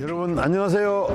여러분 안녕하세요.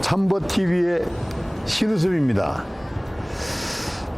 참버 TV의 신우섭입니다.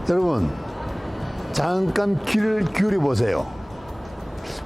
여러분 잠깐 귀를 기울여 보세요.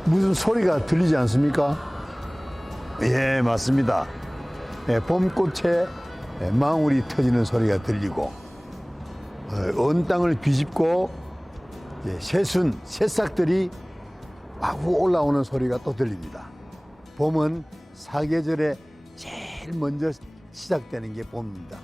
무슨 소리가 들리지 않습니까? 예, 맞습니다. 예, 봄꽃에 예, 망울이 터지는 소리가 들리고 어, 언 땅을 비집고 예, 새순, 새싹들이 마구 올라오는 소리가 또 들립니다. 봄은 사계절에 제일 먼저 시작되는 게 봄입니다.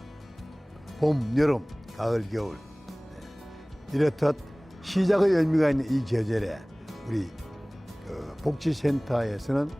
봄, 여름, 가을, 겨울. 네. 이렇듯 시작의 의미가 있는 이 계절에 우리 그 복지센터에서는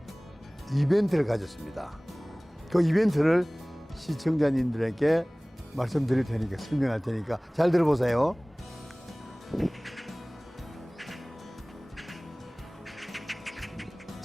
이벤트를 가졌습니다. 그 이벤트를 시청자님들에게 말씀드릴 테니까 설명할 테니까 잘 들어보세요.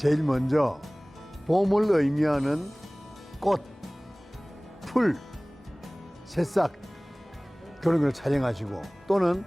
제일 먼저 봄을 의미하는 꽃, 풀, 새싹 그런 걸 촬영하시고 또는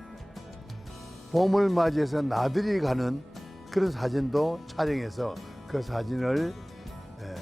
봄을 맞이해서 나들이 가는 그런 사진도 촬영해서 그 사진을 에,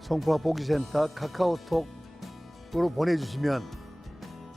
송파 복지센터 카카오톡으로 보내주시면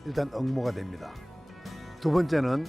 일단 응모가 됩니다. 두 번째는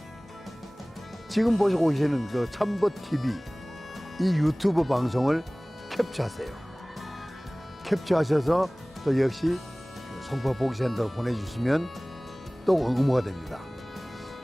지금 보시고 계시는 그 참버 TV 이 유튜브 방송을 캡처하세요. 캡처하셔서 또 역시 송파 복지센터로 보내주시면 또 응모가 됩니다.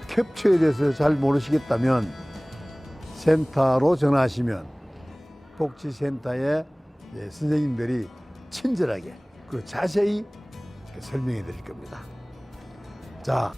캡처에 대해서 잘 모르시겠다면 센터로 전화하시면 복지센터의 예, 선생님들이 친절하게 그리고 자세히 설명해 드릴 겁니다. 자,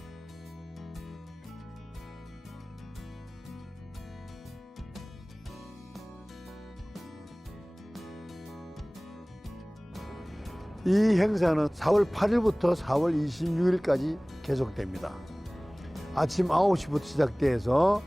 이 행사는 4월 8일부터 4월 26일까지 계속됩니다. 아침 9시부터 시작돼서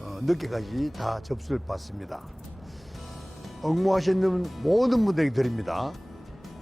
어, 늦게까지 다 접수를 받습니다. 응모하시는 모든 분들에게 드립니다.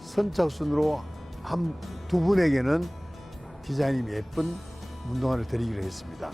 선착순으로 한 두 분에게는 디자인이 예쁜 운동화를 드리기로 했습니다.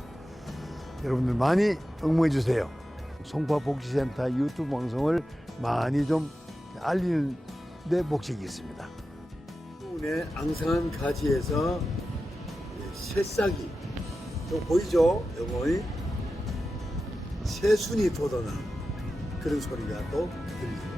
여러분들 많이 응모해 주세요. 송파복지센터 유튜브 방송을 많이 좀 알리는 데 목적이 있습니다. 의 앙상한 가지에서 새싹이 또 보이죠? 요거 새순이 돋아나는 그런 소리가 또 들리고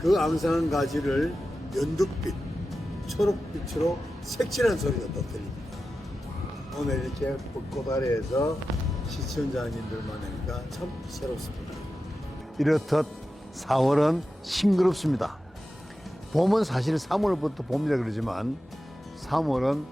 그 앙상한 가지를 연두빛, 초록빛으로 색칠한 소리가 또 들립니다. 오늘 이렇게 벚꽃 아래에서 시청자님들 만나니까 참 새롭습니다. 이렇듯 4월은 싱그럽습니다. 봄은 사실 3월부터 봄이라 그러지만 3월은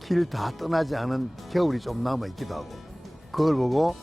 길 다 떠나지 않은 겨울이 좀 남아 있기도 하고 그걸 보고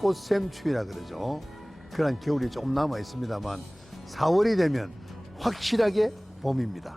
꽃샘추위라 그러죠. 그런 겨울이 좀 남아 있습니다만 4월이 되면 확실하게 봄입니다.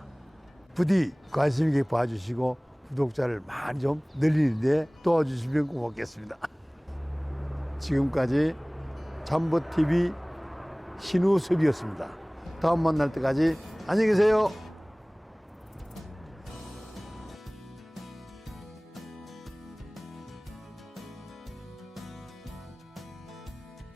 부디 관심 있게 봐주시고 구독자를 많이 좀 늘리는데 도와주시면 고맙겠습니다. 지금까지 잠버TV 신우섭이었습니다. 다음 만날 때까지 안녕히 계세요.